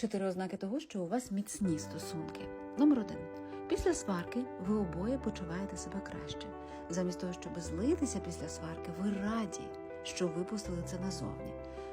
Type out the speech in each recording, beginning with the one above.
Чотири ознаки того, що у вас міцні стосунки. Номер один. Після сварки ви обоє почуваєте себе краще. Замість того, щоб злитися після сварки, ви раді, що випустили це назовні.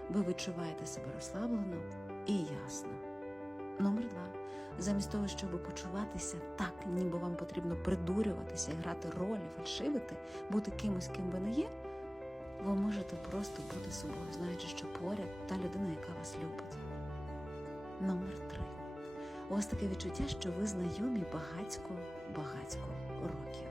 Ви відчуваєте себе розслаблено і ясно. Номер два. Замість того, щоб почуватися так, ніби вам потрібно придурюватися грати ролі, фальшивити, бути кимось, ким ви не є, ви можете просто бути собою, знаючи, що поряд та людина, яка вас любить. Номер три. У вас таке відчуття, що ви знайомі багацько, багацько років.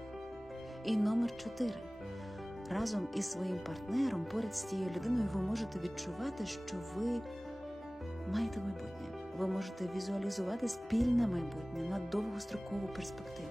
І номер чотири. Разом із своїм партнером, поряд з тією людиною, ви можете відчувати, що ви маєте майбутнє. Ви можете візуалізувати спільне майбутнє на довгострокову перспективу.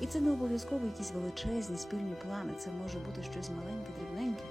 І це не обов'язково якісь величезні спільні плани, це може бути щось маленьке, дрібненьке.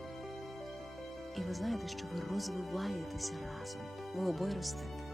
І ви знаєте, що ви розвиваєтеся разом, ви обоє ростете.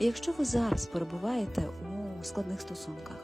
Якщо ви зараз перебуваєте у складних стосунках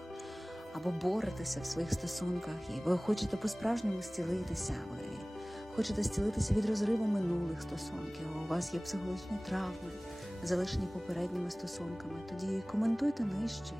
або боретеся в своїх стосунках, і ви хочете по-справжньому зцілитися, ви хочете зцілитися від розриву минулих стосунків, у вас є психологічні травми, залишені попередніми стосунками, тоді коментуйте нижче.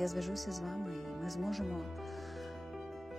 Я зв'яжуся з вами, і ми зможемо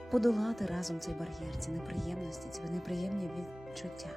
подолати разом цей бар'єр, ці неприємності, ці неприємні відчуття.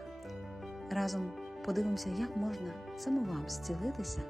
Разом подивимося, як можна саме вам зцілитися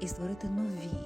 і створити нові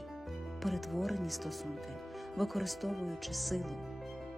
перетворені стосунки, використовуючи силу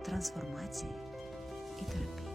трансформації і терапії.